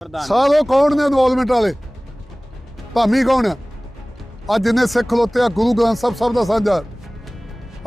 ਪ੍ਰਧਾਨ ਸਾਰੇ ਕੌਣ ਨੇ ਇਨਵੋਲਵਮੈਂਟ ਵਾਲੇ? ਧਾਮੀ ਕੌਣ ਆ? ਅੱਜ ਜਿੰਨੇ ਸਿੱਖ ਖਲੋਤੇ ਆ, ਗੁਰੂ ਗ੍ਰੰਥ ਸਾਹਿਬ, ਸਭ ਦਾ ਸਾਂਝਾ।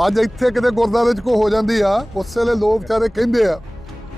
ਅੱਜ ਇੱਥੇ ਕਿਤੇ ਗੁਰਦਾਰੇ 'ਚ ਕੋ ਹੋ ਜਾਂਦੀ ਆ, ਉਸ ਵੇਲੇ ਲੋਕ ਵਿਚਾਰੇ ਕਹਿੰਦੇ ਆ,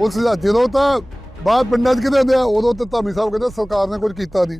ਉਸ ਦਾ ਜਦੋਂ ਤਾਂ ਬਾਹਰ ਪਿੰਡਾਂ 'ਚ ਕਿਤੇ ਹੁੰਦੇ ਆ, ਉਦੋਂ ਤੇ ਧਾਮੀ ਸਾਹਿਬ ਕਹਿੰਦੇ ਸਰਕਾਰ ਨੇ ਕੁਝ ਕੀਤਾ ਨਹੀਂ।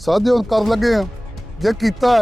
ਸਾਧੇ ਹੁਣ ਕਰਨ ਲੱਗੇ ਆ। ਜੇ ਕੀਤਾ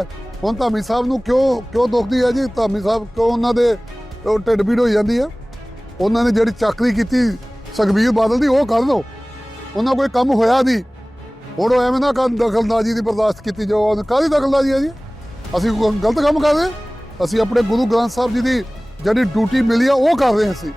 ਹੁਣ ਧਾਮੀ ਸਾਹਿਬ ਨੂੰ ਕਿਉਂ ਕਿਉਂ ਦੁਖਦੀ ਹੈ ਜੀ? ਧਾਮੀ ਸਾਹਿਬ ਕਿਉਂ ਉਹਨਾਂ ਦੇ ਢਿੱਡ ਪੀੜ ਹੋਈ ਜਾਂਦੀ ਆ? ਉਹਨਾਂ ਨੇ ਜਿਹੜੀ ਚੱਕਰੀ ਕੀਤੀ, ਸੁਖਬੀਰ ਬਾਦਲ ਦੀ, ਉਹ ਕਰ ਦਿਓ ਉਹਨਾਂ ਕੋਈ ਕੰਮ ਹੋਇਆ ਨਹੀਂ। ਹੁਣ ਉਹ ਐਵੇਂ ਨਾ ਕਰਨ, ਦਖਲਅੰਦਾਜ਼ੀ ਦੀ ਬਰਦਾਸ਼ਤ ਕੀਤੀ ਜਾਓ। ਉਹਨੇ ਕਾਹਦੀ ਦਖਲਦਾਜ਼ੀ ਹੈ ਜੀ? ਅਸੀਂ ਕੋਈ ਗਲਤ ਕੰਮ ਕਰ ਰਹੇ? ਅਸੀਂ ਆਪਣੇ ਗੁਰੂ ਗ੍ਰੰਥ ਸਾਹਿਬ ਜੀ ਦੀ ਜਿਹੜੀ ਡਿਊਟੀ ਮਿਲੀ ਆ, ਉਹ ਕਰ ਰਹੇ ਅਸੀਂ।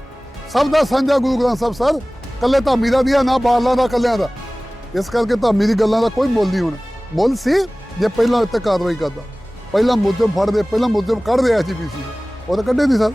ਸਭ ਦਾ ਸਾਂਝਾ ਗੁਰੂ ਗ੍ਰੰਥ ਸਾਹਿਬ, ਸਰ। ਕੱਲੇ ਧਾਮੀ ਦਾ ਦਿਆ ਨਾ ਬਾਦਲਾਂ ਦਾ ਕੱਲਿਆਂ ਦਾ। ਇਸ ਕਰਕੇ ਧਾਮੀ ਦੀ ਗੱਲਾਂ ਦਾ ਕੋਈ ਮੁੱਲ ਨਹੀਂ ਹੋਣਾ। ਮੁੱਲ ਸੀ, ਜੇ ਪਹਿਲਾਂ ਉੱਤੇ ਕਾਰਵਾਈ ਕਰਦਾ। ਪਹਿਲਾਂ ਮੁੱਦਮ ਫੜਦੇ, ਪਹਿਲਾਂ ਮੁੱਦਮ ਕੱਢਦੇ ਐਜੀਪੀਸੀ ਉਹ ਤਾਂ ਕੱਢੇ ਨਹੀਂ, ਸਰ।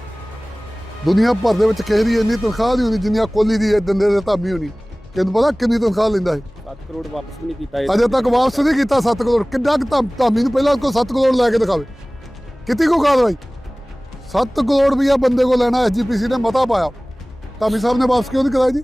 ਦੁਨੀਆ ਭਰ ਦੇ ਵਿੱਚ ਕਿਸੇ ਦੀ ਇੰਨੀ ਤਨਖਾਹ ਨਹੀਂ ਹੁੰਦੀ ਜਿੰਨੀ ਕੋਲੀ ਦੀ ਦਿੰਦੇ ਦੇ ਧਾਮੀ ਹੋਣੀ। ਕਿੰਨੂੰ ਪਤਾ ਕਿੰਨੀ ਤਨਖਾਹ ਲੈਂਦਾ ਹੈ 7 ਕਰੋੜ ਵਾਪਸ ਵੀ ਨਹੀਂ ਕੀਤਾ ਇਹ ਅਜੇ ਤੱਕ ਵਾਪਸ ਨਹੀਂ ਕੀਤਾ 7 ਕਰੋੜ। ਕਿੰਨਾ ਕੁ ਧਾਮ- ਧਾਮੀ ਨੂੰ ਪਹਿਲਾਂ ਕੋ 7 ਕਰੋੜ ਲੈ ਕੇ ਦਿਖਾਵੇ। ਕਿਤੇ ਕੋ ਕਾਰਵਾਈ 7 ਕਰੋੜ ਰੁਪਇਆ ਬੰਦੇ ਕੋ ਲੈਣਾ ਐਸਜੀਪੀਸੀ ਨੇ ਮਤਾ ਪਾਇਆ। ਧਾਮੀ ਸਾਹਿਬ ਨੇ ਵਾਪਸ ਕਿਉਂ ਨਹੀਂ ਕਰਾਇਆ ਜੀ?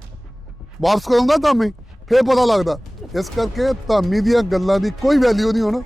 ਵਾਪਸ ਕਰਾਉਂਦਾ ਧਾਮੀ? ਫੇਰ ਪਤਾ ਲੱਗਦਾ। ਇਸ ਕਰਕੇ ਧਾਮੀ ਦੀਆਂ ਗੱਲਾਂ ਦੀ ਕੋਈ ਵੈਲਿਊ ਨਹੀਂ ਹੁਣ।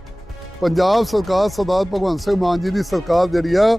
ਪੰਜਾਬ ਸਰਕਾਰ ਸਰਦਾਰ ਭਗਵੰਤ ਸਿੰਘ ਮਾਨ ਜੀ ਦੀ ਸਰਕਾਰ ਜਿਹੜੀ ਆ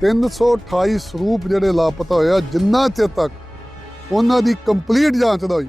328 ਸਰੂਪ ਜਿਹੜੇ ਲਾਪਤਾ ਹੋਇਆ ਜਿੰਨਾ ਚਿਰ ਤੱਕ ਉਹਨਾਂ ਦੀ ਕੰਪਲੀਟ ਜਾਂਚ ਨਾ ਹੋਈ।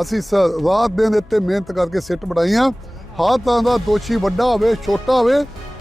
ਅਸੀਂ ਰਾਤ ਦਿਨ ਇੱਥੇ ਮਿਹਨਤ ਕਰਕੇ ਸਿੱਟ ਬਣਾਈਆਂ। ਹਰ ਤਰ੍ਹਾਂ ਦਾ ਦੋਸ਼ੀ ਵੱਡਾ ਹੋਵੇ ਛੋਟਾ ਹੋਵੇ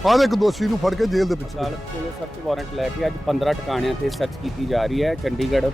ਹਰ ਇੱਕ ਦੋਸ਼ੀ ਨੂੰ ਫੜ ਕੇ ਜੇਲ੍ਹ ਦੇ ਵਿੱਚ ਅਦਾਲਤ ਕੋਲੋਂ ਸਰਚ ਵਾਰੰਟ ਲੈ ਕੇ ਅੱਜ 15 ਟਿਕਾਣਿਆਂ ਤੇ ਸਰਚ ਕੀਤੀ ਜਾ ਰਹੀ ਹੈ। ਚੰਡੀਗੜ੍ਹ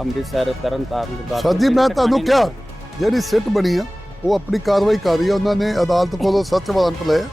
ਅੰਮ੍ਰਿਤਸਰ ਤਰਨਤਾਰਨ ਗੁਰਦਾਸਪੁਰ ਸਰ ਜੀ ਮੈਂ ਤੁਹਾਨੂੰ ਕਿਹਾ ਜਿਹੜੀ ਸਿੱਟ ਬਣੀ ਆ ਉਹ ਆਪਣੀ ਕਾਰਵਾਈ ਕਰ ਰਹੀ ਆ। ਉਹਨਾਂ ਨੇ ਅਦਾਲਤ ਕੋਲੋਂ ਸਰਚ ਵਾਰੰਟ ਲਏ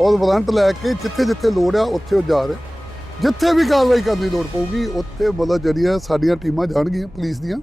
ਔਰ ਵਾਰੰਟ ਲੈ ਕੇ ਜਿੱਥੇ ਜਿੱਥੇ ਲੋੜ ਆ ਉੱਥੇ ਉਹ ਜਾ ਰਹੇ। ਜਿੱਥੇ ਵੀ ਕਾਰਵਾਈ ਕਰਨ ਦੀ ਲੋੜ ਪਊਗੀ ਉੱਥੇ ਮਤਲਬ ਜਿਹੜੀਆਂ ਸਾਡੀਆਂ ਟੀਮਾਂ ਜਾਣਗੀਆਂ ਪੁਲਿਸ ਦੀਆਂ।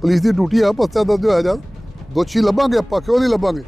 ਪੁਲਿਸ ਦੀ ਡਿਊਟੀ ਆ ਪਰਚਾ ਦਰਜ ਹੋਇਆ ਜਾ। ਦੋਸ਼ੀ ਲੱਭਾਂਗੇ ਆਪਾਂ, ਕਿਉਂ ਨਹੀਂ ਲੱਭਾਂਗੇ?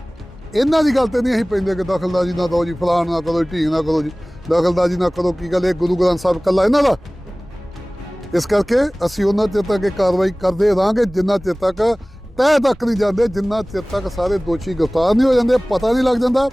ਇਹਨਾਂ ਦੀ ਗੱਲ ਤੇ ਨਹੀਂ ਅਸੀਂ ਪੈਂਦੇ ਕਿ ਦਖਲਦਾਜ਼ੀ ਨਾ ਦਿਓ ਜੀ, ਫਲਾਣ ਨਾ ਕਰੋ ਢੀਂਗ ਨਾ ਕਰੋ ਜੀ, ਦਖਲਦਾਜ਼ੀ ਨਾ ਕਰੋ, ਕੀ ਗੱਲ ਇਹ ਗੁਰੂ ਗ੍ਰੰਥ ਸਾਹਿਬ ਕੱਲਾ ਇਹਨਾਂ ਦਾ? ਇਸ ਕਰਕੇ ਅਸੀਂ ਉਹਨਾਂ ਚਿਰ ਤੱਕ ਇਹ ਕਾਰਵਾਈ ਕਰਦੇ ਰਹਾਂਗੇ, ਜਿੰਨਾ ਚਿਰ ਤੱਕ ਤਹਿ ਤੱਕ ਨਹੀਂ ਜਾਂਦੇ, ਜਿੰਨਾ ਚਿਰ ਤੱਕ ਸਾਰੇ ਦੋਸ਼ੀ ਗ੍ਰਿਫਤਾਰ ਨਹੀਂ ਹੋ ਜਾਂਦੇ, ਪਤਾ ਨਹੀਂ ਲੱਗ ਜਾਂਦਾ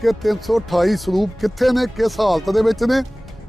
ਕਿ 328 ਸਰੂਪ ਕਿੱਥੇ ਨੇ, ਕਿਸ ਹਾਲਤ ਦੇ ਵਿੱਚ ਨੇ,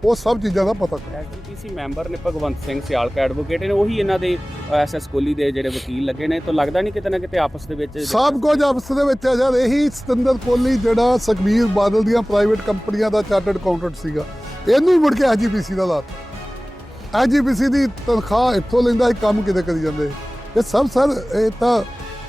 ਉਹ ਸਭ ਚੀਜ਼ਾਂ ਦਾ ਪਤਾ ਕਰੋ। ਐਸਜੀਪੀਸੀ ਮੈਂਬਰ ਨੇ ਭਗਵੰਤ ਸਿੰਘ ਸਿਆਲਕਾ ਐਡਵੋਕੇਟ ਨੇ, ਉਹੀ ਇਹਨਾਂ ਦੇ ਐਸਐਸ ਕੋਹਲੀ ਦੇ ਜਿਹੜੇ ਵਕੀਲ ਲੱਗੇ ਨੇ, ਤਾਂ ਲੱਗਦਾ ਨਹੀਂ ਕਿਤੇ ਨਾ ਕਿਤੇ ਆਪਸ ਦੇ ਵਿੱਚ ਸਭ ਕੁਝ ਆਪਸ ਦੇ ਵਿੱਚ ਹੈ ਯਾਰ, ਇਹੀ ਸਤਿੰਦਰ ਕੋਹਲੀ ਜਿਹੜਾ ਸੁਖਬੀਰ ਬਾਦਲ ਦੀਆਂ ਪ੍ਰਾਈਵੇਟ ਕੰਪਨੀਆਂ ਦਾ ਚਾਰਟਰਡ ਅਕਾਊਂਟੈਂਟ ਸੀਗਾ। ਇਹਨੂੰ ਮੁੜ ਕੇ ਐਜੀਪੀਸੀ ਦਾ ਲਾਤ ਐਜੀਪੀਸੀ ਦੀ ਤਨਖਾਹ ਇੱਥੋਂ ਲੈਂਦਾ ਸੀ, ਕੰਮ ਕਿਤੇ ਕਰੀ ਜਾਂਦੇ ਇਹ ਸਭ ਸਰ, ਇਹ ਤਾਂ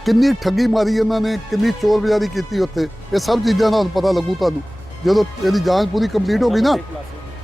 ਕਿੰਨੀ ਠੱਗੀ ਮਾਰੀ ਇਹਨਾਂ ਨੇ, ਕਿੰਨੀ ਚੋਰ ਬਜ਼ਾਰੀ ਕੀਤੀ ਉੱਥੇ। ਇਹ ਸਭ ਚੀਜ਼ਾਂ ਦਾ ਪਤਾ ਲੱਗੂ ਤੁਹਾਨੂੰ। ਜਦੋਂ ਇਹਦੀ ਜਾਂਚ ਪੂਰੀ ਕੰਪਲੀਟ ਹੋ ਗਈ ਨਾ,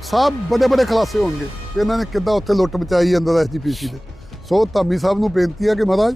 ਸਭ ਵੱਡੇ ਵੱਡੇ ਖਲਾਸੇ ਹੋਣਗੇ ਇਹਨਾਂ ਨੇ ਕਿੱਦਾਂ ਉੱਥੇ ਲੁੱਟ ਮਚਾਈ ਅੰਦਰ ਐਸਜੀਪੀਸੀ ਦੇ। ਸੋ ਧਾਮੀ ਸਾਹਿਬ ਨੂੰ ਬੇਨਤੀ ਹੈ ਕਿ ਮਹਾਰਾਜ